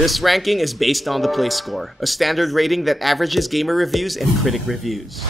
This ranking is based on the play score, a standard rating that averages gamer reviews and critic reviews.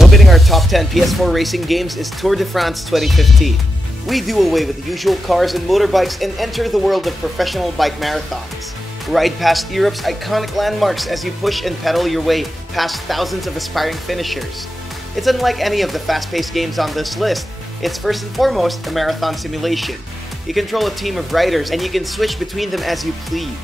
Opening our top 10 PS4 racing games is Tour de France 2015. We do away with the usual cars and motorbikes and enter the world of professional bike marathons. Ride past Europe's iconic landmarks as you push and pedal your way past thousands of aspiring finishers. It's unlike any of the fast-paced games on this list. It's first and foremost a marathon simulation. You control a team of riders and you can switch between them as you please.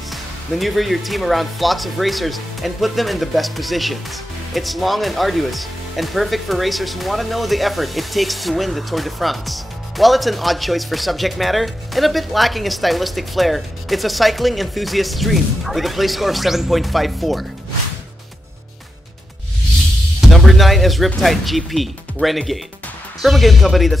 Maneuver your team around flocks of racers and put them in the best positions. It's long and arduous, and perfect for racers who want to know the effort it takes to win the Tour de France. While it's an odd choice for subject matter, and a bit lacking a stylistic flair, it's a cycling enthusiast's dream with a play score of 7.54. Number 9 is Riptide GP, Renegade. From a game company that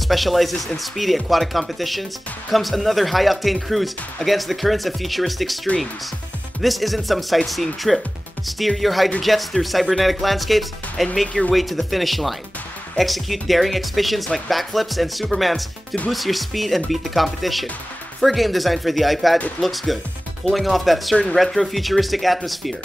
specializes in speedy aquatic competitions, comes another high-octane cruise against the currents of futuristic streams. This isn't some sightseeing trip. Steer your hydrojets through cybernetic landscapes and make your way to the finish line. Execute daring exhibitions like backflips and supermans to boost your speed and beat the competition. For a game designed for the iPad, it looks good, pulling off that certain retro-futuristic atmosphere.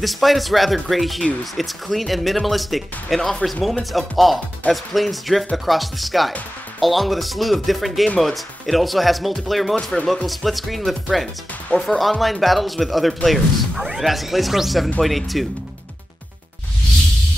Despite its rather gray hues, it's clean and minimalistic and offers moments of awe as planes drift across the sky. Along with a slew of different game modes, it also has multiplayer modes for local split screen with friends, or for online battles with other players. It has a play score of 7.82.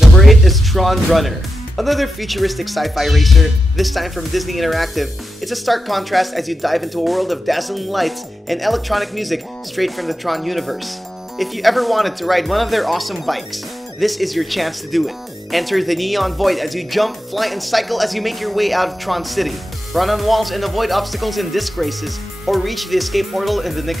Number 8 is Tron Runner. Another futuristic sci-fi racer, this time from Disney Interactive. It's a stark contrast as you dive into a world of dazzling lights and electronic music straight from the Tron universe. If you ever wanted to ride one of their awesome bikes, this is your chance to do it. Enter the neon void as you jump, fly, and cycle as you make your way out of Tron City. Run on walls and avoid obstacles in disc races, or reach the escape portal in the nick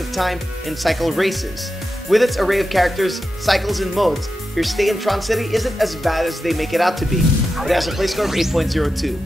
of time in cycle races. With its array of characters, cycles, and modes, your stay in Tron City isn't as bad as they make it out to be. It has a play score of 8.02.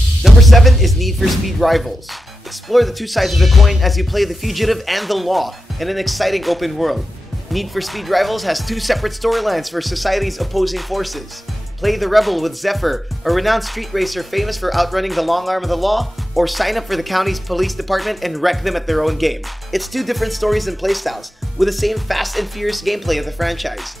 Number 7 is Need for Speed Rivals. Explore the two sides of the coin as you play the fugitive and the law in an exciting open world. Need for Speed Rivals has two separate storylines for society's opposing forces. Play the Rebel with Zephyr, a renowned street racer famous for outrunning the long arm of the law, or sign up for the county's police department and wreck them at their own game. It's two different stories and playstyles, with the same fast and furious gameplay of the franchise.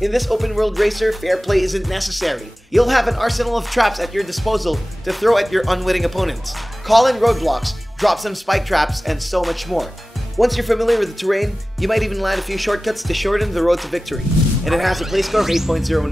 In this open world racer, fair play isn't necessary. You'll have an arsenal of traps at your disposal to throw at your unwitting opponents. Call in roadblocks, drop some spike traps, and so much more. Once you're familiar with the terrain, you might even land a few shortcuts to shorten the road to victory, and it has a play score of 8.09.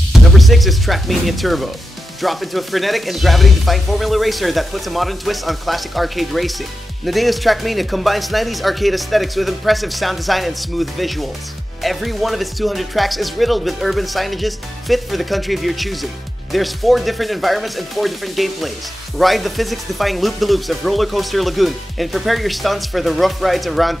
Number 6 is Trackmania Turbo. Drop into a frenetic and gravity-defying formula racer that puts a modern twist on classic arcade racing. Nadeo's Trackmania combines 90s arcade aesthetics with impressive sound design and smooth visuals. Every one of its 200 tracks is riddled with urban signages fit for the country of your choosing. There's four different environments and four different gameplays. Ride the physics-defying loop-the-loops of Roller Coaster Lagoon and prepare your stunts for the rough rides around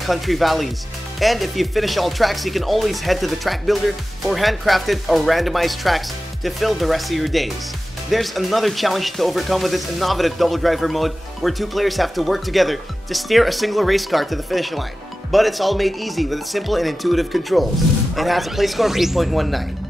country valleys. And if you finish all tracks, you can always head to the track builder for handcrafted or randomized tracks to fill the rest of your days. There's another challenge to overcome with this innovative double driver mode where two players have to work together to steer a single race car to the finish line. But it's all made easy with its simple and intuitive controls. It has a play score of 8.19.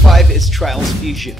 Number 5 is Trials Fusion.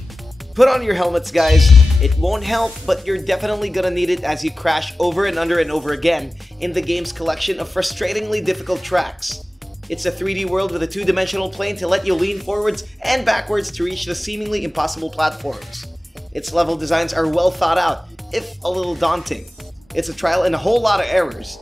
Put on your helmets guys, it won't help but you're definitely gonna need it as you crash over and under and over again in the game's collection of frustratingly difficult tracks. It's a 3D world with a two-dimensional plane to let you lean forwards and backwards to reach the seemingly impossible platforms. Its level designs are well thought out, if a little daunting. It's a trial and a whole lot of errors,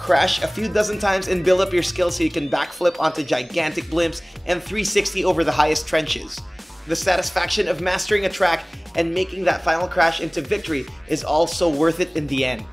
crash a few dozen times and build up your skills so you can backflip onto gigantic blimps and 360 over the highest trenches. The satisfaction of mastering a track and making that final crash into victory is also worth it in the end.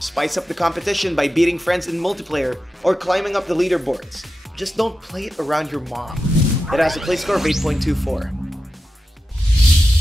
Spice up the competition by beating friends in multiplayer or climbing up the leaderboards. Just don't play it around your mom. It has a play score of 8.24.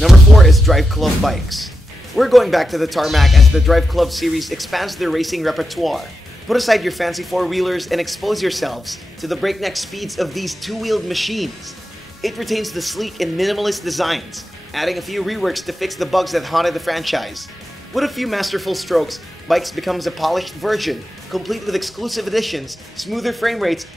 Number 4 is Drive Club Bikes. We're going back to the tarmac as the Drive Club series expands their racing repertoire Put aside your fancy four-wheelers and expose yourselves to the breakneck speeds of these two-wheeled machines. It retains the sleek and minimalist designs, adding a few reworks to fix the bugs that haunted the franchise. With a few masterful strokes, Bikes becomes a polished version, complete with exclusive additions, smoother frame rates,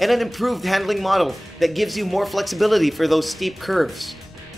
and an improved handling model that gives you more flexibility for those steep curves.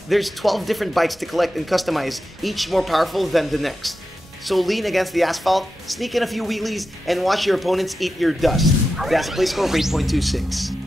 there's 12 different bikes to collect and customize, each more powerful than the next. So lean against the asphalt, sneak in a few wheelies, and watch your opponents eat your dust. That's a play score of 8.26.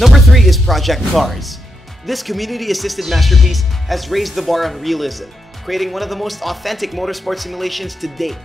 Number 3 is Project Cars. This community-assisted masterpiece has raised the bar on realism, creating one of the most authentic motorsport simulations to date.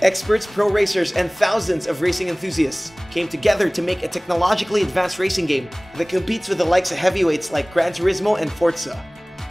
Experts, pro racers, and thousands of racing enthusiasts came together to make a technologically advanced racing game that competes with the likes of heavyweights like Gran Turismo and Forza.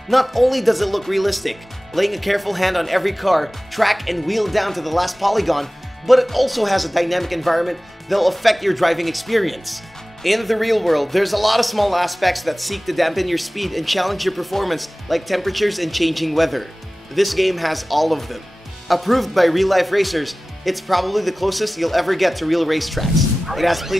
Not only does it look realistic, laying a careful hand on every car, track, and wheel down to the last polygon, but it also has a dynamic environment that'll affect your driving experience. In the real world, there's a lot of small aspects that seek to dampen your speed and challenge your performance, like temperatures and changing weather. This game has all of them. Approved by real-life racers, it's probably the closest you'll ever get to real racetracks. It has a play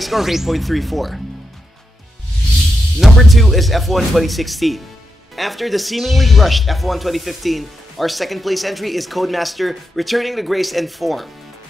score of 8.34. Number 2 is F1 2016. After the seemingly rushed F1 2015, our second place entry is Codemaster returning to grace and form.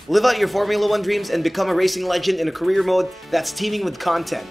Live out your Formula 1 dreams and become a racing legend in a career mode that's teeming with content.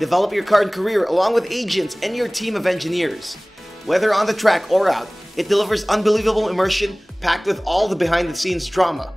Develop your car and career along with agents and your team of engineers. Whether on the track or out, it delivers unbelievable immersion packed with all the behind the scenes drama.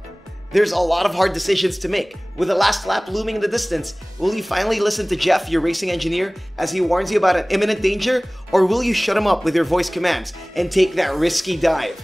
There's a lot of hard decisions to make. With the last lap looming in the distance, will you finally listen to Jeff, your racing engineer, as he warns you about an imminent danger? Or will you shut him up with your voice commands and take that risky dive?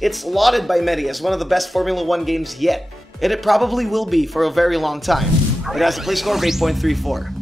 It's lauded by many as one of the best Formula 1 games yet, and it probably will be for a very long time. It has a play score of 8.34.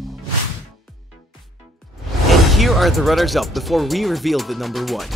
And here are the runners-up before we reveal the number one.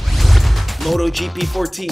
MotoGP 14.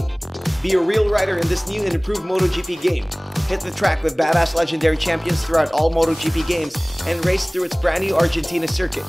Be a real rider in this new and improved MotoGP game. Hit the track with badass legendary champions throughout all MotoGP games and race through its brand new Argentina circuit.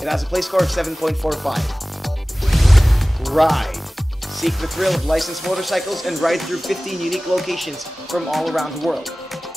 It has a play score of 7.45. Ride. Seek the thrill of licensed motorcycles and ride through 15 unique locations from all around the world.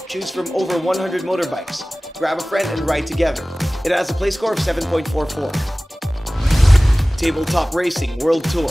Choose from over 100 motorbikes. Grab a friend and ride together. It has a play score of 7.44. Tabletop Racing World Tour.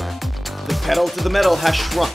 The pedal to the metal has shrunk.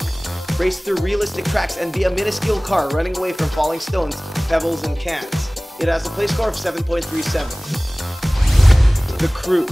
Race through realistic tracks and be a minuscule car running away from falling stones, pebbles, and cans. It has a play score of 7.37. The Crew.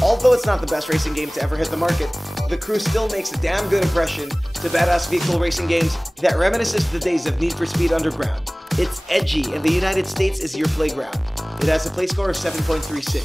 Although it's not the best racing game to ever hit the market, the crew still makes a damn good impression to badass vehicle racing games that reminisces the days of Need for Speed Underground. It's edgy, and the United States is your playground. It has a play score of 7.36.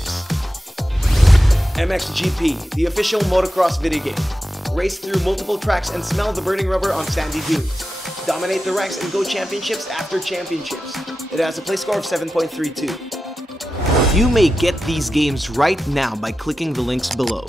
MXGP, the official motocross video game. Race through multiple tracks and smell the burning rubber on sandy dunes. Dominate the ranks and go championships after championships. It has a play score of 7.32. You may get these games right now by clicking the links below.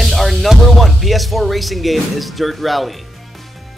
And our number one PS4 racing game is Dirt Rally.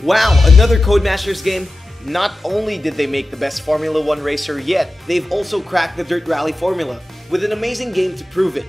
Wow, another Codemasters game. Not only did they make the best Formula 1 racer yet, they've also cracked the Dirt Rally formula with an amazing game to prove it.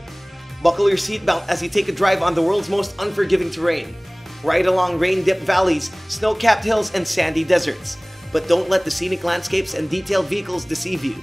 Buckle your seatbelt as you take a drive on the world's most unforgiving terrain. Ride along rain-dipped valleys, snow-capped hills, and sandy deserts. But don't let the scenic landscapes and detailed vehicles deceive you.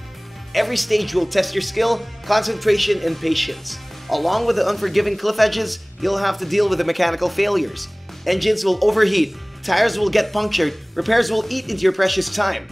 Every stage will test your skill, concentration, and patience. Along with the unforgiving cliff edges, you'll have to deal with the mechanical failures. Engines will overheat, tires will get punctured, repairs will eat into your precious time.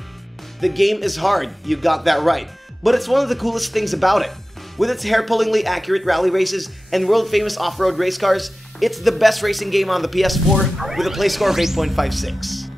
The game is hard, you got that right, but it's one of the coolest things about it. With its hair-pullingly accurate rally races and world-famous off-road race cars, it's the best racing game on the PS4 with a play score of 8.56.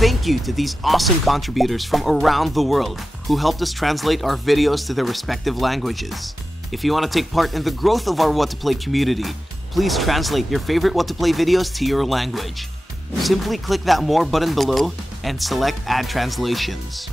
Thank you to these awesome contributors from around the world who helped us translate our videos to their respective languages. If you want to take part in the growth of our What to Play community, please translate your favorite What to Play videos to your language. Simply click that More button below and select Add Translations.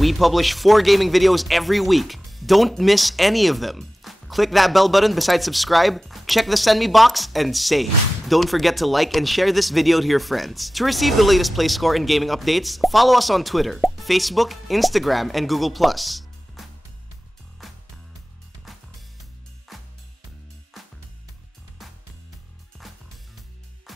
We publish 4 gaming videos every week. Don't miss any of them. Click that bell button beside subscribe, check the send me box, and save. Don't forget to like and share this video to your friends. To receive the latest play score and gaming updates, follow us on Twitter, Facebook, Instagram, and Google+.